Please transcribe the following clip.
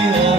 you